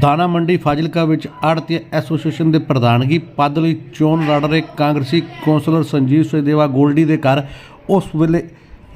ਦਾਣਾ ਮੰਡੀ ਫਾਜ਼ਿਲਕਾ ਵਿੱਚ ਆੜਤੀ ਐਸੋਸੀਏਸ਼ਨ ਦੇ ਪ੍ਰਧਾਨਗੀ ਪਦ ਲਈ ਚੋਣ ਲੜ ਰਹੇ ਕਾਂਗਰਸੀ ਕੌਂਸਲਰ ਸੰਜੀਵ ਸੁਦੇਵਾ ਗੋਲਡੀ ਦੇ ਘਰ ਉਸ ਵੇਲੇ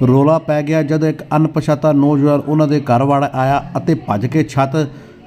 ਰੋਲਾ ਪੈ ਗਿਆ ਜਦ ਇੱਕ ਅਣਪਛਾਤਾ ਨੌਜਵਾਨ ਉਹਨਾਂ ਦੇ ਘਰ ਵੜ ਆਇਆ ਅਤੇ ਭੱਜ ਕੇ ਛੱਤ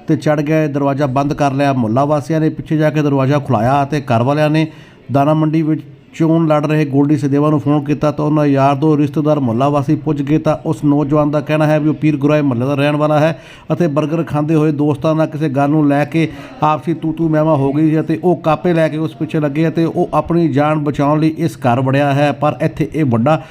ਤੇ ਚੜ ਗਿਆ। ਦਰਵਾਜ਼ਾ ਬੰਦ ਕਰ ਲਿਆ। ਮੁੱਲਾ ਵਾਸੀਆਂ ਨੇ ਪਿੱਛੇ ਜਾ ਕੇ ਦਰਵਾਜ਼ਾ ਖੁਲਾਇਆ ਅਤੇ ਘਰ ਵਾਲਿਆਂ ਨੇ ਦਾਣਾ ਮੰਡੀ ਵਿੱਚ ਚੋਣ ਲੜ ਰਹੇ ਗੋਲਡੀ ਸਦੇਵਾ ਨੂੰ ਫੋਨ ਕੀਤਾ ਤਾਂ ਉਹਨਾਂ ਯਾਰ ਦੋ ਰਿਸ਼ਤੇਦਾਰ ਮੁਹੱਲਾ ਵਾਸੀ ਪੁੱਜ ਗਏ ਤਾਂ ਉਸ ਨੌਜਵਾਨ ਦਾ ਕਹਿਣਾ ਹੈ ਵੀ ਉਹ ਪੀਰ ਗੁਰਾਏ ਮੁਹੱਲੇ ਦਾ ਰਹਿਣ ਵਾਲਾ ਹੈ ਅਤੇ 버ਗਰ ਖਾਂਦੇ ਹੋਏ ਦੋਸਤਾਂ ਨਾਲ ਕਿਸੇ ਗੱਲ ਨੂੰ ਲੈ ਕੇ ਆਪਸੀ ਤੂ ਤੂ ਮਹਿਮਾ ਹੋ ਗਈ ਸੀ ਅਤੇ ਉਹ ਕਾਪੇ ਲੈ ਕੇ ਉਸ ਪਿੱਛੇ ਲੱਗੇ ਅਤੇ ਉਹ ਆਪਣੀ ਜਾਨ ਬਚਾਉਣ ਲਈ ਇਸ ਘਰ ਵੜਿਆ ਹੈ। ਪਰ ਇੱਥੇ ਇਹ ਵੱਡਾ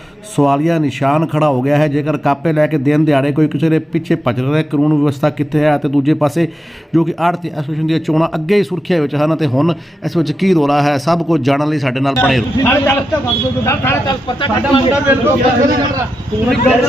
ਸਵਾਲੀਆ ਨਿਸ਼ਾਨ ਖੜਾ ਹੋ ਗਿਆ ਹੈ। ਜੇਕਰ ਕਾਪੇ ਲੈ ਕੇ ਦਿਨ ਦਿਹਾੜੇ ਕੋਈ ਕਿਸੇ ਦੇ ਪਿੱਛੇ ਭੱਜ ਰਿਹਾ ਹੈ, ਕਾਨੂੰਨ ਵਿਵਸਥਾ ਕਿੱਥੇ ਹੈ ਅਤੇ ਦੂਜੇ ਪਾਸੇ ਜੋ ਕਿ ਆੜਤੀ ਐਸੋਸੀਏਸ਼ਨ ਦੀਆਂ ਚੋਣਾਂ ਅੱਗੇ ਹੀ ਸੁਰਖੀਆਂ ਵਿੱਚ ਹਨ ਅਤੇ ਹੁਣ ਇਸ ਵਿੱਚ ਕੀ ਰੋਲਾ ਹੈ, ਸਭ ਕੁਝ ਜਾਣਨ ਲਈ ਸਾਡੇ ਨਾਲ ਬਣੇ ਰਹੋ। ਸਾਲੇ ਚੱਲ। ਸਾਲੇ ਚੱਲ ਪੱਤਾ ਸਾਡਾ ਮੁੰਡਾ ਬਿਲਕੁਲ ਪੈਸੇ ਨਹੀਂ ਕੱਢ ਰਹਾ ਤੂੰ ਨਹੀਂ ਗੱਲ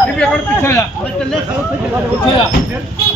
ਇਹ ਵੀ ਇੱਕ ਮਿੰਟ ਪਿੱਛੇ ਜਾ। ਪਿੱਛੇ ਜਾ।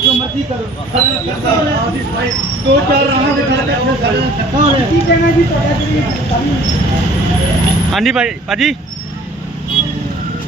ਜੋ ਮਰਜ਼ੀ ਕਰੋ। ਦੋ ਚਾਰ ਰਾਹਾਂ ਦੇ ਖੜੇ ਬੈਠੇ ਸਾਰੇ ਧੱਕਾ ਹੋ ਰਿਹਾ ਕੀ ਕਹਿਣਾ ਜੀ ਤੁਹਾਡਾ ਜਿਹੜੀ ਹਾਂਜੀ ਭਾਈ ਭਾਜੀ।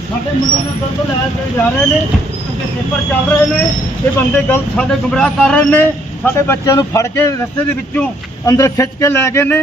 ਸਾਡੇ ਮੁੰਡੇ ਨੂੰ ਦਰਦ ਲੈ ਕੇ ਜਾ ਰਹੇ ਨੇ ਅੱਗੇ ਪੇਪਰ ਚੱਲ ਰਹੇ ਨੇ ਇਹ ਬੰਦੇ ਗਲਤ ਸਾਡੇ ਗੁੰਮਰਾਹ ਕਰ ਰਹੇ ਨੇ ਸਾਡੇ ਬੱਚਿਆਂ ਨੂੰ ਫੜ ਕੇ ਰਸਤੇ ਦੇ ਵਿੱਚੋਂ ਅੰਦਰ ਖਿੱਚ ਕੇ ਲੈ ਗਏ ਨੇ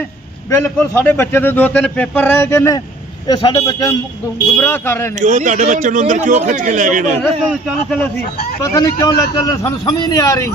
ਬਿਲਕੁਲ ਸਾਡੇ ਬੱਚੇ ਦੇ ਦੋ ਤਿੰਨ ਪੇਪਰ ਰਹਿ ਗਏ ਨੇ ਇਹ ਸਾਡੇ ਬੱਚਿਆਂ ਨੂੰ ਗੁ- ਗੁੰਮਰਾਹ ਕਰ ਰਹੇ ਨੇ। ਕਿਉਂ ਤੁਹਾਡੇ ਬੱਚੇ ਨੂੰ ਅੰਦਰ ਕਿਉਂ ਖਿੱਚ ਕੇ ਲੈ ਗਏ ਨੇ? ਰਸਤੇ ਵਿੱਚ ਚੱਲ ਚੱਲੇ ਸੀ ਪਤਾ ਨਹੀਂ ਕਿਉਂ ਲੈ ਚੱਲੇ ਸਾਨੂੰ ਸਮਝ ਨਹੀਂ ਆ ਰਹੀ।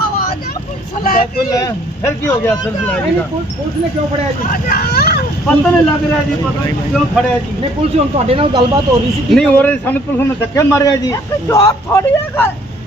ਕੋਈ ਲੈ- ਫਿਰ ਕੀ ਹੋ ਗਿਆ ਸਿਲਸਿਲਾ ਜੀ ਦਾ? ਪੁਲਿਸ ਨੇ ਕਿਉਂ ਫੜਿਆ ਜੀ? ਪਤਾ ਨਹੀਂ ਲੱਗ ਰਿਹਾ ਜੀ ਪਤਾ ਨਹੀਂ ਕਿਉਂ ਫੜਿਆ ਜੀ। ਨਹੀਂ ਪੁਲਿਸ ਹੁਣ ਤੁਹਾਡੇ ਨਾਲ ਗੱਲਬਾਤ ਹੋ ਰਹੀ ਸੀ ਨਹੀਂ ਹੋ ਰਹੀ ਸਾਨੂੰ ਪੁਲਿਸ ਨੇ ਧੱਕੇ ਮਾਰਿਆ ਜੀ।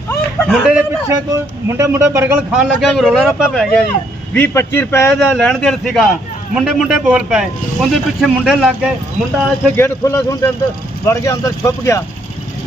ਮੁੰਡੇ ਦੇ ਪਿੱਛੇ ਕੋਈ ਮੁੰਡੇ ਮੁੰਡੇ ਬਰਗਲ ਖਾਣ ਲੱਗਿਆ ਕੋਈ ਰੋਲਾ ਰੱਪਾ ਪੈ ਗਿਆ ਜੀ। 20 25 ਰੁਪਏ ਦਾ ਲੈਣ ਦੇਣ ਸੀਗਾ। ਮੁੰਡੇ ਮੁੰਡੇ ਬੋਲ ਪਏ। ਉਹਦੇ ਪਿੱਛੇ ਮੁੰਡੇ ਲੱਗ ਗਏ। ਮੁੰਡਾ ਇੱਥੇ ਗੇਟ ਖੋਲ੍ਹਾ ਸੀ ਉਹਦੇ ਅੰਦਰ ਵੜ ਗਿਆ ਅੰਦਰ ਛੁਪ ਗਿਆ।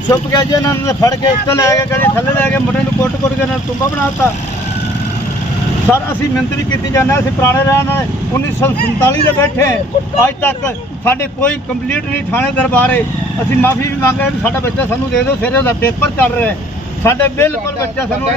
ਛੁਪ ਗਿਆ ਜੀ ਇਹਨਾਂ ਨੇ ਫੜ ਕੇ ਉੱਤੇ ਲੈ ਕੇ ਕਦੇ ਥੱਲੇ ਲੈ ਗਏ ਮੁੰਡੇ ਨੂੰ ਕੁੱਟ ਕੁੱਟ ਕੇ ਇਹਨਾਂ ਨੂੰ ਤੁੰਬਾ ਬਣਾਤਾ ਸਰ ਅਸੀਂ ਮਿਹਨਤ ਵੀ ਕੀਤੀ ਜਾਂਦੇ ਹਾਂ, ਅਸੀਂ ਪੁਰਾਣੇ ਰਹਿਣ ਵਾਲੇ। 1947 ਦੇ ਬੈਠੇ। ਅੱਜ ਤੱਕ ਸਾਡੇ ਕੋਈ ਕੰਪਲੀਟ ਨਹੀਂ ਥਾਣੇ ਦਰਬਾਰੇ। ਅਸੀਂ ਮਾਫੀ ਵੀ ਮੰਗ ਰਹੇ ਸਾਡਾ ਬੱਚਾ ਸਾਨੂੰ ਦੇ ਦਿਓ ਸਿਰੇ ਦਾ ਪੇਪਰ ਚੱਲ ਰਿਹਾ ਸਾਡੇ ਬਿਲਕੁਲ ਬੱਚਾ ਸਾਨੂੰ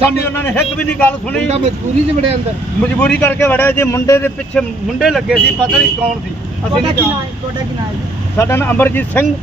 ਸਾਡੀ ਉਹਨਾਂ ਨੇ ਇੱਕ ਵੀ ਨਹੀਂ ਗੱਲ ਸੁਣੀ। ਮਜਬੂਰੀ 'ਚ ਬੜੇ ਅੰਦਰ। ਮਜਬੂਰੀ ਕਰਕੇ ਵੜਿਆ ਜੇ ਮੁੰਡੇ ਦੇ ਪਿੱਛੇ ਮੁੰਡੇ ਲੱਗੇ ਸੀ ਪਤਾ ਨਹੀਂ ਕੌਣ ਸੀ। ਅਸੀਂ ਨਹੀਂ ਜਾਣਦੇ। ਸਾਡਾ ਨਾਮ ਅਮਰਜੀਤ ਸਿੰਘ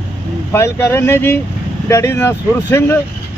ਫਾਈਲ ਕਰ ਰਹੇ ਨੇ ਜੀ। ਡੈਡੀ ਦਾ ਨਾਮ ਸੁਰ ਸਿੰਘ।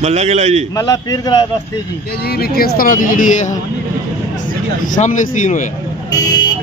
ਮੱਲਾ ਕਿਲਾ ਜੀ। ਮੱਲਾ ਪੀਰ ਗਰਾਜ ਬਸਤੀ ਜੀ। ਜੀ ਵੀ ਕਿਸ ਤਰ੍ਹਾਂ ਦੀ ਜਿਹੜੀ ਇਹ ਸਾਹਮਣੇ ਸੀਨ ਹੋਇਆ?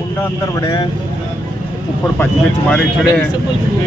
ਮੁੰਡਾ ਅੰਦਰ ਵੜਿਆ। ਉੱਪਰ ਭੱਜ ਕੇ ਚਮਾਰੇ ਚੜਿਆ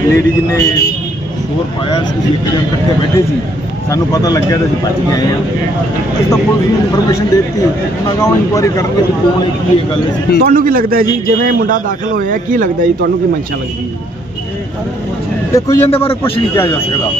ਲੇਡੀਜ਼ ਨੇ ਸ਼ੋਰ ਪਾਇਆ ਸੀ ਇੱਕ ਜਣ ਇਕੱਠੇ ਬੈਠੇ ਸੀ। ਸਾਨੂੰ ਪਤਾ ਲੱਗਿਆ ਤਾਂ ਅਸੀਂ ਭੱਜ ਕੇ ਆਏ ਹਾਂ। ਅਸੀਂ ਤਾਂ ਪੁਲਿਸ ਨੂੰ ਇਨਫੋਰਮੇਸ਼ਨ ਦਿੱਤੀ ਉਹਨਾਂ ਕਹਾਂ ਇਨਕੁਆਇਰੀ ਕਰਨਗੇ ਵੀ ਕੌਣ ਹੈ ਕੀ ਇਹ ਗੱਲ ਸੀ ਤੁਹਾਨੂੰ ਕੀ ਲੱਗਦਾ ਹੈ ਜੀ? ਜਿਵੇਂ ਮੁੰਡਾ ਦਾਖਲ ਹੋਇਆ ਕੀ ਲੱਗਦਾ ਜੀ? ਤੁਹਾਨੂੰ ਕੀ ਮਨਸ਼ਾ ਲੱਗਦੀ ਹੈ? ਦੇਖੋ ਜੀ ਇਹਦੇ ਬਾਰੇ ਕੁਝ ਨਹੀਂ ਕਿਹਾ ਜਾ ਸਕਦਾ।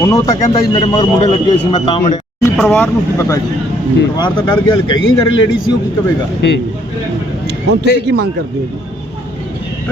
ਉਹਨੂੰ ਤਾਂ ਕਹਿੰਦਾ ਜੀ ਮੇਰੇ ਮਗਰ ਮੁੰਡੇ ਲੱਗੇ ਸੀ ਮੈਂ ਤਾਂ ਵੜਿਆ। ਜੀ ਪਰਿਵਾਰ ਨੂੰ ਕੀ ਪਤਾ ਜੀ? ਪਰਿਵਾਰ ਤਾਂ ਡਰ ਗਿਆ ਕਹੀ ਘਰੇ ਲੇਡੀ ਸੀ ਉਹ ਕੀ ਕਵੇਗਾ? ਹੁਣ ਤੁਸੀਂ ਕੀ ਮੰਗ ਕਰਦੇ ਹੋ ਜੀ?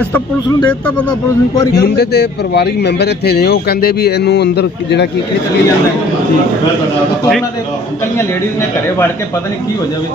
ਅਸੀਂ ਤਾਂ ਪੁਲਿਸ ਨੂੰ ਦੇ ਦਿੱਤਾ ਪਤਾ ਪੁਲਿਸ ਇਨਕੁਆਇਰੀ ਕਰ ਮੁੰਡੇ ਦੇ ਪਰਿਵਾਰਿਕ ਮੈਂਬਰ ਇੱਥੇ ਨੇ ਉਹ ਕਹਿੰਦੇ ਵੀ ਇਹਨੂੰ ਅੰਦਰ ਜਿਹੜਾ ਕੀ ਖਿੱਚ ਕੇ ਜਾਂਦਾ ਹੈ ਉਹਨਾਂ ਦੇ ਕਈਆਂ ਲੇਡੀਜ਼ ਨੇ ਘਰੇ ਵੜ ਕੇ ਪਤਾ ਨਹੀਂ ਕੀ ਹੋ ਜਾਵੇ।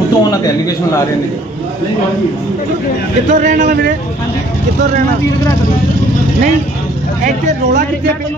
ਉਤੋਂ ਉਹਨਾਂ ਤੇ ਐਲੀਗੇਸ਼ਨ ਲਾ ਰਹੇ ਨੇ। ਕਿੱਥੋਂ ਰਹਿਣ ਵਾਲਾ ਵੀਰੇ? ਕਿੱਥੋਂ ਰਹਿਣਾ ਵੀਰ ਨਹੀਂ ਇੱਥੇ ਰੋਲਾ ਕਿੱਥੇ ਪਿਆ?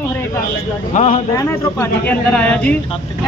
ਹਾਂ ਹਾਂ ਮੈਂ ਨਾ ਇਧਰੋਂ ਅੰਦਰ ਆਇਆ ਜੀ।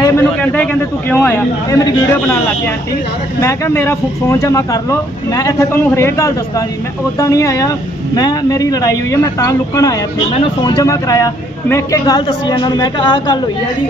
ਇਹ ਮੈਨੂੰ ਕਹਿੰਦੇ ਕਹਿੰਦੇ ਤੂੰ ਕਿਉਂ ਆਇਆ? ਇਹ ਮੇਰੀ ਵੀਡੀਓ ਬਣਾਉਣ ਲੱਗ ਗਿਆ ਆਂਟੀ। ਮੈਂ ਕਿਹਾ ਮੇਰਾ ਫੋਨ ਜਮਾ ਕਰ ਲਓ। ਮੈਂ ਇੱਥੇ ਤੁਹਾਨੂੰ ਹਰੇਕ ਗੱਲ ਦੱਸਦਾ ਜੀ। ਮੈਂ ਉਦਾਂ ਨਹੀਂ ਆਇਆ। ਮੈਂ ਮੇਰੀ ਲੜਾਈ ਹੋਈ ਹੈ ਮੈਂ ਤਾਂ ਲੁਕਣ ਆਇਆ ਇੱਥੇ। ਮੈਨੂੰ ਫੋਨ ਜਮਾ ਕਰਾਇਆ। ਮੈਂ ਇੱਕ ਇੱਕ ਗੱਲ ਦੱਸੀ ਇਹਨਾਂ ਨੂੰ ਮੈਂ ਕਿਹਾ ਆਹ ਗੱਲ ਹੋਈ ਹੈ ਜੀ।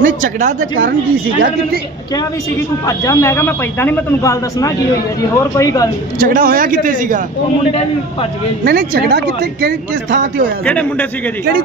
ਨਹੀਂ ਝਗੜਾ ਦਾ ਕਾਰਨ ਕੀ ਸੀਗਾ? ਇਹਨਾਂ ਨੇ ਕਿੱਥੇ ਕਿਹਾ ਵੀ ਸੀਗੀ ਤੂੰ ਭੱਜ ਜਾ। ਮੈਂ ਕਿਹਾ ਮੈਂ ਭੱਜਦਾ ਨਹੀਂ ਮੈਂ ਤੈਨੂੰ ਗੱਲ ਦੱਸਣਾ ਕੀ ਹੋਈ ਹੈ ਜੀ ਹੋਰ ਕੋਈ ਗੱਲ ਨਹੀਂ ਝਗੜਾ ਹੋਇਆ ਕਿੱਥੇ ਸੀਗਾ? ਉਹ ਮੁੰਡੇ ਵੀ ਭੱਜ ਗਏ ਜੀ। ਨਹੀਂ ਨਹੀਂ ਝਗੜਾ ਕਿੱਥੇ ਕਿਹੜੀ- ਕਿਸ ਥਾਂ ਤੇ ਹੋਇਆ ਕਿਹੜੇ ਮੁੰਡੇ ਸੀਗੇ ਜੀ? ਕਿਹੜੀ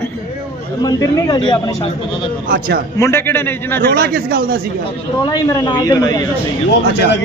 ਮੰਦਿਰ ਨਹੀਂ ਗਾ ਜੀ ਆਪਣੇ ਸ਼ਾਸਤਰ ਅੱਛਾ। ਮੁੰਡੇ ਕਿਹੜੇ ਨੇ ਜਿਨ੍ਹਾਂ ਰੋਲਾ ਕਿਸ ਗੱਲ ਦਾ ਸੀਗਾ? ਰੋਲਾ ਹੀ ਮੇਰੇ ਨਾਲ ਦੇ ਮੁੰਡੇ ਦਾ। ਅੱਛਾ।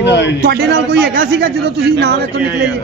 ਤੁਹਾਡੇ ਨਾਲ ਕੋਈ ਹੈਗਾ ਸੀਗਾ ਜਦੋਂ ਤੁਸੀਂ ਨਾਲ ਇੱਥੋਂ ਨਿਕਲੇ ਜੀ?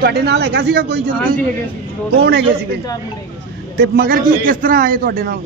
ਤੁਹਾਡੇ ਨਾਲ ਹੈਗਾ ਸੀਗਾ ਕੋਈ ਜਦੋਂ ਹਾਂਜੀ ਤੁਸੀਂ ਹੈਗੇ ਸੀ। ਦੋ- ਕੌਣ ਹੈਗੇ ਸੀਗੇ? ਤਿੰਨ ਚਾਰ ਮੁੰਡੇ ਹੈਗੇ ਸੀ। ਤੇ ਮਗਰ ਕੀ ਕਿਸ ਤਰ੍ਹਾਂ ਆਏ ਤੁਹਾਡੇ ਨਾਲ?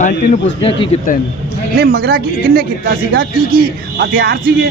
ਆਂਟੀ ਨੂੰ ਪੁੱਛਦੇ ਆ ਕੀ ਕੀਤਾ ਇਹਨੇ? ਨਹੀਂ ਮਗਰਾ ਕੀ ਕਿੰਨੇ ਕੀਤਾ ਸੀਗਾ? ਕੀ ਕੀ ਹਥਿਆਰ ਸੀਗੇ?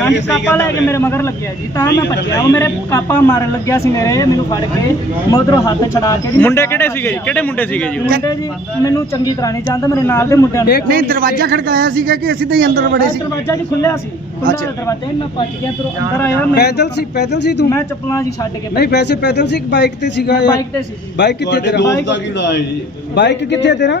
ਹਾਂਜੀ ਕਾਪਾ ਲੈ ਕੇ ਮੇਰੇ ਮਗਰ ਲੱਗਿਆ ਜੀ ਤਾਂ ਮੈਂ ਭੱਜਿਆ। ਉਹ ਮੇਰੇ ਕਾਪਾ ਮਾਰਨ ਲੱਗਿਆ ਸੀ ਮੇਰੇ ਮੈਨੂੰ ਫੜ ਕੇ ਮੈਂ ਉਧਰੋਂ ਹੱਥ ਛਡਾ ਕੇ ਜੀ। ਮੁੰਡੇ ਕਿਹੜੇ ਸੀਗੇ ਜੀ? ਕਿਹੜੇ ਮੁੰਡੇ ਸੀਗੇ ਜੀ ਮੁੰਡੇ ਜੀ ਮੈਨੂੰ ਚੰਗੀ ਤਰ੍ਹਾਂ ਨਹੀਂ ਜਾਣਦਾ ਮੇਰੇ ਨਾਲ ਦੇ ਮੁੰਡਿਆਂ ਨੂੰ ਨਹੀਂ ਦਰਵਾਜ਼ਾ ਖੜਕਾਇਆ ਸੀਗਾ ਕਿ ਸਿੱਧਾ ਹੀ ਅੰਦਰ ਵੜੇ ਸੀ? ਦਰਵਾਜ਼ਾ ਜੀ ਖੁੱਲਿਆ ਸੀ। ਅੱਛਾ। ਦਰਵਾਜ਼ਾ ਸੀ, ਮੈਂ ਭੱਜ ਗਿਆ ਤੇ ਅੰਦਰ ਆਇਆ ਮੈਂ। ਪੈਦਲ ਸੀ ਪੈਦਲ ਸੀ ਤੂੰ? ਮੈਂ ਚੱਪਲਾਂ ਜੀ ਛੱਡ ਕੇ ਨਹੀਂ ਵੈਸੇ ਪੈਦਲ ਸੀ ਬਾਈਕ ਤੇ ਸੀਗਾ ਬਾਈਕ ਤੇ ਸੀ ਜੀ। ਬਾਈਕ ਕਿੱਥੇ ਤੇਰਾ? ਬਾਈਕ ਕੀ ਨਾਮ ਹੈ ਜੀ? ਬਾਈਕ ਕਿੱਥੇ ਤੇਰਾ?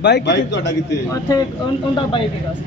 ਬਾਈਕ ਬਾਈਕ ਤੁਹਾਡਾ ਕਿੱਥੇ ਹੈ ਉੱਥੇ ਇੱਕ ਉਨ- ਉਹਦਾ ਬਾਈਕ ਹੈਗਾ ਸੀ।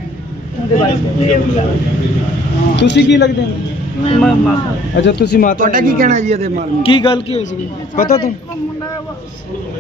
ਉਹਦੇ ਬਾਈਕ ਤੁਸੀਂ ਕੀ ਲੱਗਦੇ ਹੋ? ਮੈਂ ਮਾਤਾ ਅੱਛਾ ਤੁਸੀਂ ਮਾਤਾ ਤੁਹਾਡਾ ਕੀ ਕਹਿਣਾ ਜੀ ਇਹਦੇ ਮਾਰਨ ਕੀ ਗੱਲ ਕੀ ਹੋਈ ਸੀ ਪਤਾ ਤੂੰ?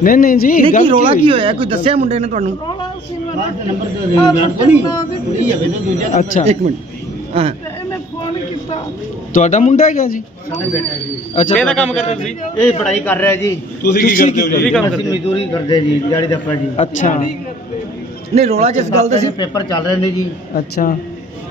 ਨਹੀਂ ਨਹੀਂ ਜੀ ਨਹੀਂ ਕੀ ਰੋਲਾ ਕੀ ਹੋਇਆ? ਕੋਈ ਦੱਸਿਆ ਮੁੰਡੇ ਨੇ ਤੁਹਾਨੂੰ? ਅੱਛਾ। ਇੱਕ ਮਿੰਟ। ਹਾਂ। ਤੁਹਾਡਾ ਮੁੰਡਾ ਹੈਗਾ ਜੀ? ਅੱਛਾ ਇਹਦਾ ਕੰਮ ਕਰਦੇ ਤੁਸੀਂ? ਇਹ ਪੜ੍ਹਾਈ ਕਰ ਰਿਹਾ ਜੀ। ਤੁਸੀਂ ਕੀ ਕਰਦੇ ਹੋ ਜੀ? ਅਸੀਂ ਮਜ਼ਦੂਰੀ ਕਰਦੇ ਜੀ ਦਿਹਾੜੀ ਦੱਪਾ ਜੀ। ਅੱਛਾ। ਨਹੀਂ ਰੋਲਾ ਜਿਸ ਗੱਲ ਦਾ ਸੀ। ਪੇਪਰ ਚੱਲ ਰਹੇ ਨੇ ਜੀ। ਅੱਛਾ।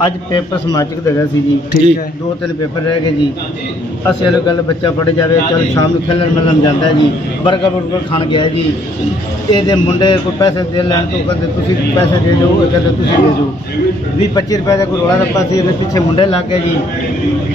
ਅੱਜ ਪੇਪਰ ਸਮਾਜਿਕ ਦਾ ਹੈਗਾ ਸੀ ਜੀ। ਠੀਕ ਹੈ। ਦੋ ਤਿੰਨ ਪੇਪਰ ਰਹਿ ਗਏ ਜੀ। ਅਸੀਂ ਇਹ ਗੱਲ ਬੱਚਾ ਪੜ ਜਾਵੇ ਚਲ ਸ਼ਾਮ ਨੂੰ ਖੇਲਣ ਮਿਲਣ ਜਾਂਦਾ ਜੀ। ਬਰਗਰ ਬਰਗਰ ਖਾਣ ਗਿਆ ਜੀ। ਇਹਦੇ ਮੁੰਡੇ ਕੋਈ ਪੈਸੇ ਦੇ ਲੈਣ ਤੋਂ ਕਹਿੰਦੇ ਤੁਸੀਂ ਪੈਸੇ ਦੇ ਦਿਓ ਇਹ ਕਹਿੰਦੇ ਤੁਸੀਂ ਦੇ ਦਿਓ। 20 25 ਰੁਪਏ ਦਾ ਕੋਈ ਰੋਲਾ ਰੱਪਾ ਸੀ ਇਹਦੇ ਪਿੱਛੇ ਮੁੰਡੇ ਲੱਗ ਗਏ ਜੀ।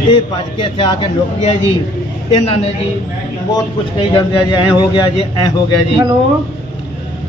ਇਹ ਭੱਜ ਕੇ ਇੱਥੇ ਆ ਕੇ ਲੁਕ ਗਿਆ ਜੀ। ਇਹਨਾਂ ਨੇ ਜੀ ਬਹੁਤ ਕੁਝ ਕਹੀ ਜਾਂਦੇ ਆ ਜੀ ਐ ਹੋ ਗਿਆ ਜੀ ਐ ਹੋ ਗਿਆ ਜੀ। ਹੈਲੋ।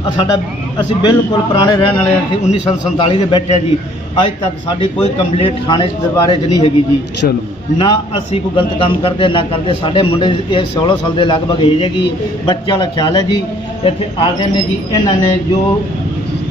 ਆ ਸਾਡਾ ਅਸੀਂ ਬਿਲਕੁਲ ਪੁਰਾਣੇ ਰਹਿਣ ਵਾਲੇ ਅਸੀਂ 1947 ਦੇ ਬੈਠੇ ਹਾਂ ਜੀ। ਅੱਜ ਤੱਕ ਸਾਡੀ ਕੋਈ ਕੰਪਲੀਟ ਥਾਣੇ ਦੇ ਬਾਰੇ 'ਚ ਨਹੀਂ ਹੈਗੀ ਜੀ। ਚਲੋ। ਨਾ ਅਸੀਂ ਕੋਈ ਗਲਤ ਕੰਮ ਕਰਦੇ ਨਾ ਕਰਦੇ। ਸਾਡੇ ਮੁੰਡੇ ਦੀ ਇਹ 16 ਸਾਲ ਦੇ ਲਗਭਗ ਏਜ ਹੈਗੀ ਬੱਚੇ ਵਾਲਾ ਖਿਆਲ ਹੈ ਜੀ। ਇੱਥੇ ਆ ਗਏ ਨੇ ਜੀ ਇਹਨਾਂ ਨੇ ਜੋ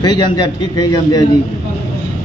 ਕਹੀ ਜਾਂਦੇ ਆ ਠੀਕ ਕਹੀ ਜਾਂਦੇ ਆ ਜੀ।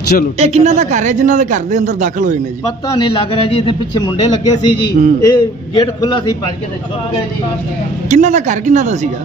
ਚਲੋ ਇਹ ਕਿੰਨਾ ਦਾ ਘਰ ਹੈ ਜਿਨ੍ਹਾਂ ਦੇ ਘਰ ਦੇ ਅੰਦਰ ਦਾਖਲ ਹੋਏ ਨੇ ਜੀ? ਪਤਾ ਨਹੀਂ ਲੱਗ ਰਿਹਾ ਜੀ ਇਹਦੇ ਪਿੱਛੇ ਮੁੰਡੇ ਲੱਗੇ ਸੀ ਜੀ। ਇਹ ਗੇਟ ਖੁੱਲਾ ਸੀ ਭੱਜ ਕੇ ਤੇ ਛੁਪ ਗਏ ਜੀ। ਕਿੰਨਾ ਦਾ ਘਰ ਕਿੰਨਾ ਦਾ ਸੀਗਾ?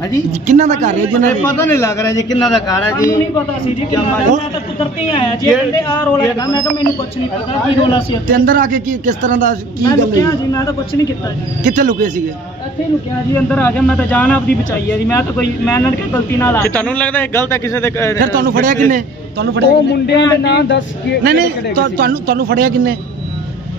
ਹਾਂਜੀ? ਕਿੰਨਾ ਦਾ ਘਰ ਹੈ ਜਿਨ੍ਹਾਂ ਇਹ ਦੇ? ਪਤਾ ਨਹੀਂ ਲੱਗ ਰਿਹਾ ਜੀ ਕਿੰਨਾ ਦਾ ਕਾਰ ਹੈ ਮੈਨੂੰ ਨਹੀਂ ਜੀ ਪਤਾ ਸੀ ਜੀ ਕਿ ਕਿਆ ਮੈਂ ਤਾਂ ਕੁਦਰਤੀ ਆਇਆ ਜੀ ਇਹ ਕਹਿੰਦੇ ਆ ਰੋਲਾ ਹੈਗਾ ਮੈਂ ਕਿਹਾ ਮੈਨੂੰ ਕੁਝ ਨਹੀਂ ਪਤਾ ਕੀ ਰੋਲਾ ਸੀ ਤੇ ਉੱਥੇ ਅੰਦਰ ਆ ਕੇ ਕੀ ਕਿਸ ਤਰ੍ਹਾਂ ਦਾ ਕੀ ਮੈਂ ਗੱਲ ਲੁਕਿਆ ਹੈ ਜੀ ਮੈਂ ਤਾਂ ਕੁਝ ਨਹੀਂ ਕੀਤਾ ਜੀ। ਕਿੱਥੇ ਲੁਕੇ ਸੀਗੇ? ਇੱਥੇ ਲੁਕਿਆ ਜੀ ਅੰਦਰ ਆ ਗਿਆ ਮੈਂ ਤਾਂ ਜਾਨ ਆਪਦੀ ਬਚਾਈ ਹੈ ਜੀ। ਮੈਂ ਤਾਂ ਕੋਈ ਮੈਂ ਇਹਨਾਂ ਦੇ ਗਲਤੀ ਨਾਲ ਆ ਤੁਹਾਨੂੰ ਲੱਗਦਾ ਗਲਤ ਹੈ ਕਿਸੇ ਦੇ ਫਿਰ ਤੁਹਾਨੂੰ ਫੜਿਆ ਕਿੰਨੇ? ਤੁਹਾਨੂੰ ਫੜਿਆ ਉਹ ਕਿੰਨੇ? ਮੁੰਡਿਆਂ ਦੇ ਨਾਂ ਦੱਸ ਕੇ ਨਹੀਂ ਨਹੀਂ ਤੁਹਾ- ਤੁਹਾਨੂੰ ਤੁਹਾਨੂੰ ਫੜਿਆ ਕਿੰਨੇ?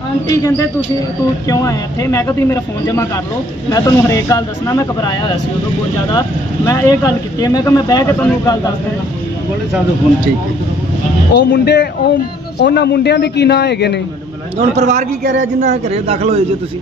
ਆਂਟੀ ਕਹਿੰਦੇ ਤੁਸੀਂ ਤੂੰ ਕਿਉਂ ਆਇਆ ਇੱਥੇ? ਮੈਂ ਕਿਹਾ ਤੁਸੀਂ ਮੇਰਾ ਫੋਨ ਜਮ੍ਹਾਂ ਕਰ ਲਓ। ਮੈਂ ਤੁਹਾਨੂੰ ਹਰੇਕ ਗੱਲ ਦੱਸਣਾ ਮੈਂ ਘਬਰਾਇਆ ਹੋਇਆ ਸੀ ਉਦੋਂ ਬਹੁਤ ਜ਼ਿਆਦਾ। ਮੈਂ ਇਹ ਗੱਲ ਕੀਤੀ ਹੈ ਮੈਂ ਕਿਹਾ ਮੈਂ ਬਹਿ ਕੇ ਤੁਹਾਨੂੰ ਗੱਲ ਦੱਸ ਦੇਣਾ ਬੋਲੇ ਸਾਹਿਬ ਦਾ ਫੋਨ ਠੀਕ ਹੈ ਉਹ ਮੁੰਡੇ ਉਹ ਉਹਨਾਂ ਮੁੰਡਿਆਂ ਦੇ ਕੀ ਨਾਂ ਹੈਗੇ ਨੇ? ਹੁਣ ਪਰਿਵਾਰ ਕੀ ਕਹਿ ਰਿਹਾ ਜਿਨ੍ਹਾਂ ਦੇ ਘਰੇ ਦਾਖਲ ਹੋਏ ਜੇ ਤੁਸੀਂ?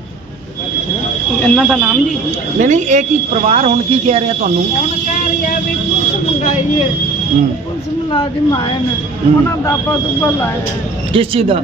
ਇਹਨਾਂ ਦਾ ਨਾਮ ਜੀ? ਨਹੀਂ ਨਹੀਂ ਇਹ ਕੀ ਪਰਿਵਾਰ ਹੁਣ ਕੀ ਕਹਿ ਰਿਹਾ ਤੁਹਾਨੂੰ? ਹੁਣ ਕਹਿ ਰਹੀ ਵੀ ਪੁਲਿਸ ਮੰਗਾਈ ਹੈ। ਹੂੰ। ਪੁਲਿਸ ਮੁਲਾਜ਼ਮ ਆਏ ਨੇ। ਉਹਨਾਂ ਦਾ ਆਪਾਂ ਦੁੱਬਾ ਲਾਇਆ। ਕਿਸ ਚੀਜ਼ ਦਾ?